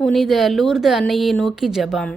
புனித லூர்து அன்னையை நோக்கி ஜபம்.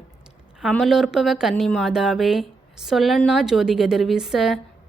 அமலோற்பவ கன்னி மாதாவே சொல்லண்ணா ஜோதி கதிர்வீச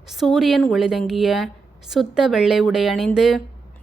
சூரியன் ஒளிதங்கிய சுத்த வெள்ளை உடை அணிந்து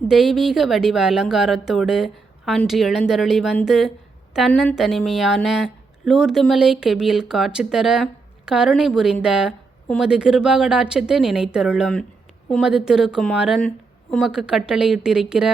தெய்வீக வடிவ அலங்காரத்தோடு அன்று எழுந்தருளி வந்து தன்னன் தனிமையான லூர்துமலை கெபியில் காட்சி தர கருணை புரிந்த உமது கிருபாகடாட்சத்தை நினைத்தருளும். உமது திருக்குமாரன் உமக்கு கட்டளையிட்டிருக்கிற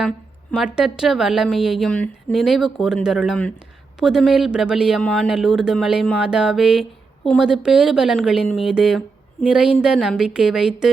மட்டற்ற வல்லமையையும் நினைவு கூர்ந்தருளும். புதுமேல் பிரபலியமான லூர்துமலை மாதாவே உமது பேருபலன்களின் மீது நிறைந்த நம்பிக்கை வைத்து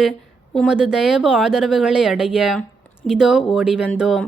உமது தயவு ஆதரவுகளை அடைய இதோ ஓடி வந்தோம்.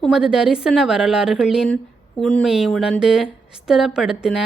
உமது தரிசன வரலாறுகளின் உண்மையை உணர்ந்து ஸ்திரப்படுத்தின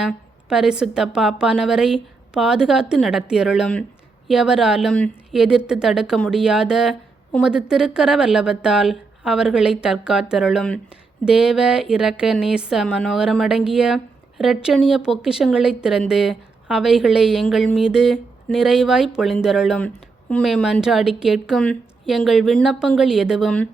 பரிசுத்த பாப்பானவரை பாதுகாத்து நடத்தியருளும். எவராலும் எதிர்த்து தடுக்க முடியாத உமது திருக்கர வல்லவத்தால் அவர்களை தற்காத்தருளும். தேவ இரக்க நேச மனோகரமடங்கிய இரட்சணிய பொக்கிஷங்களை திறந்து அவைகளை எங்கள் மீது நிறைவாய் பொழிந்தருளும். உம்மை மன்றாடி கேட்கும் எங்கள் விண்ணப்பங்கள் எதுவும்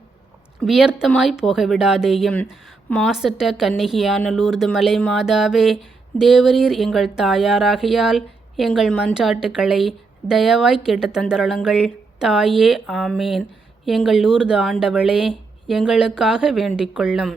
வியர்த்தமாய் போகவிடாதேயும். மாசற்ற கன்னிகையான லூர்து மலை மாதாவே தேவரீர் எங்கள் தாயாராகையால் எங்கள் மன்றாட்டுக்களை தயவாய் கேட்டு தந்தருளுங்கள். தாயே ஆமேன். எங்கள் ஊர்து ஆண்டவளே எங்களுக்காக வேண்டிக் கொள்ளும்.